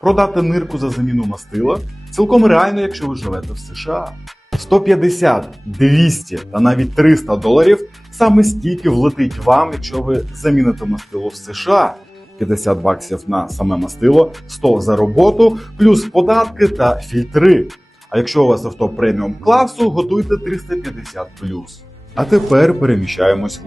Продати нирку за заміну мастила цілком реально, якщо ви живете в США. 150, 200 та навіть 300 доларів саме стільки влетить вам, якщо ви заміните мастило в США. 50 баксів на саме мастило, 100 за роботу, плюс податки та фільтри. А якщо у вас авто преміум класу, готуйте 350 плюс. А тепер переміщаємось в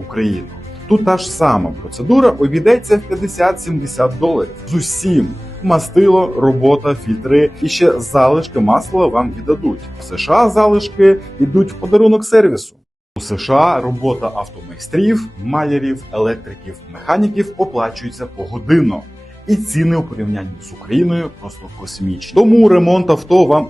Україну. Тут та ж сама процедура обійдеться в 50-70 доларів з усім. Мастило, робота, фільтри і ще залишки масла вам віддадуть. В США залишки йдуть в подарунок сервісу. У США робота автомайстрів, малярів, електриків, механіків оплачується погодинно. І ціни у порівнянні з Україною просто космічні. Тому ремонт авто вам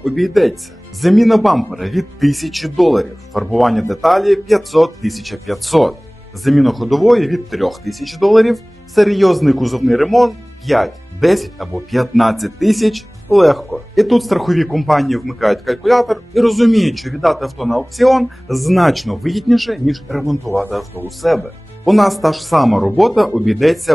обійдеться. Заміна бампера від 1000 доларів, фарбування деталі 500-1500, заміна ходової від 3000 доларів, серйозний кузовний ремонт 5, 10 або 15 тисяч легко. І тут страхові компанії вмикають калькулятор і розуміють, що віддати авто на аукціон значно вигідніше, ніж ремонтувати авто у себе. У нас та ж сама робота обійдеться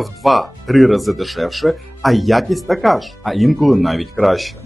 в 2-3 рази дешевше, а якість така ж, а інколи навіть краще.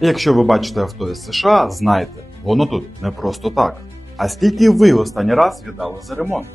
Якщо ви бачите авто із США, знайте, воно тут не просто так. А скільки ви останній раз віддали за ремонт?